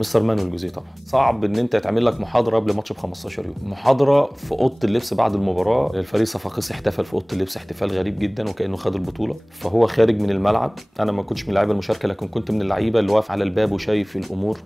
مستر مانويل جوزيه طبعا. صعب إن أنت يتعمل لك محاضرة قبل ماتش ب 15 يوم. محاضرة في أوضة اللبس بعد المباراة. الفريق صفاقسي احتفل في أوضة اللبس احتفال غريب جدا وكأنه خد البطولة. فهو خارج من الملعب. أنا ما كنتش من اللعيبه المشاركة لكن كنت من اللعيبة اللي واقف على الباب وشايف الأمور.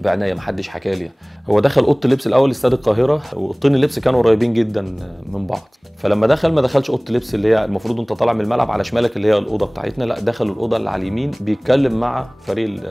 بعناية ما حدش حكى لي. هو دخل أوضة اللبس الأول استاد القاهرة وأوضتين اللبس كانوا قريبين جدا من بعض. فلما دخل ما دخلش أوضة اللبس اللي هي المفروض أنت طالع من الملعب على شمالك اللي هي الأوضة بتاعتنا. لا دخل الأوضة اللي على اليمين بيتكلم مع فريق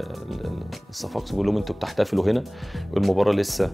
الصفاقس بيقول لهم أنتوا بتحتفلوا هنا والمباراه لسه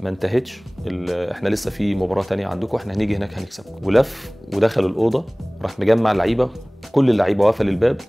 ما انتهتش إحنا لسه في مباراة تانية عندكم إحنا هنيجي هناك هنكسبكم ولف ودخل الأوضة راح مجمع اللعيبة كل اللعيبة واقفه للباب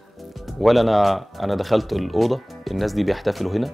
ولا أنا أنا دخلت الأوضة الناس دي بيحتفلوا هنا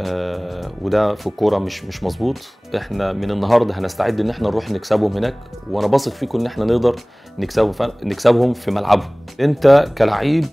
آه وده في الكورة مش مش مظبوط إحنا من النهارده هنستعد إن إحنا نروح نكسبهم هناك وأنا باثق فيكم إن إحنا نقدر نكسبهم. نكسبهم في ملعبهم أنت كلعيب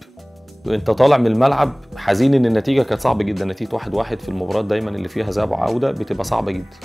انت طالع من الملعب حزين ان النتيجة كانت صعبة جدا. نتيجة واحد واحد في المباراة دايما اللي فيها ذهاب وعوده بتبقى صعبة جدا.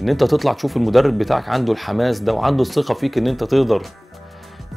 إن أنت تطلع تشوف المدرب بتاعك عنده الحماس ده وعنده الثقة فيك إن أنت تقدر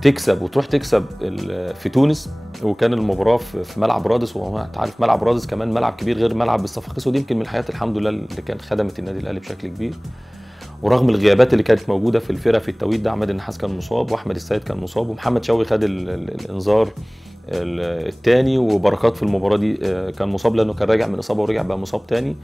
تكسب وتروح تكسب في تونس وكان المباراة في ملعب رادس وانت عارف ملعب رادس كمان ملعب كبير غير ملعب الصفاقس ودي يمكن من الحاجات الحمد لله اللي كانت خدمت النادي الأهلي بشكل كبير. ورغم الغيابات اللي كانت موجودة في الفرقة في التوقيت ده عماد النحاس كان مصاب وأحمد السيد كان مصاب ومحمد شوقي خد ال- ال- الإنذار. الثاني وبركات في المباراة دي. آه، كان مصاب لأنه كان راجع من إصابة ورجع بقى مصاب تاني.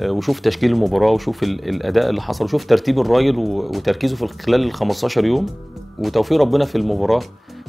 آه، وشوف تشكيل المباراة وشوف ال- الأداء اللي حصل وشوف ترتيب الراجل وتركيزه في خلال ال 15 يوم. وتوفيق ربنا في المباراة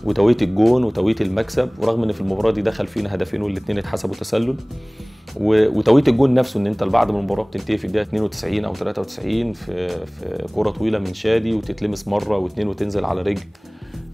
وتوقيت الجون وتوقيت المكسب. ورغم إن في المباراة دي دخل فينا هدفين والاثنين اتحسبوا تسلل. وتوقيت الجون نفسه إن أنت بعد ما المباراة بتنتهي في الدقيقة 92 أو 93 في في كرة طويلة من شادي وتتلمس مرة واثنين وتنزل على رجل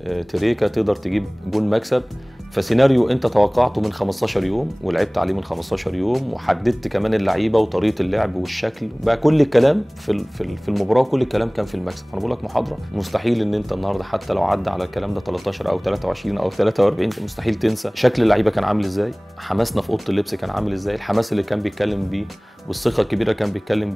آه، تريكا تقدر تجيب جون مكسب. فسيناريو انت توقعته من 15 يوم ولعبت عليه من 15 يوم وحددت كمان اللعيبة وطريقة اللعب والشكل بقى كل الكلام في في ال- في المباراة كل الكلام كان في المكسب. أنا بقول لك محاضرة. مستحيل إن أنت النهارده حتى لو عدى على الكلام ده 13 أو 23 أو 43 مستحيل تنسى. شكل اللعيبة كان عامل إزاي؟ حماسنا في أوضة اللبس كان عامل إزاي؟ الحماس اللي كان بيتكلم بيه والثقة الكبيرة كان بيتكلم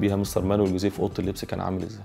بيها مستر مانويل جوزيه في أوضة اللبس كان عامل إزاي؟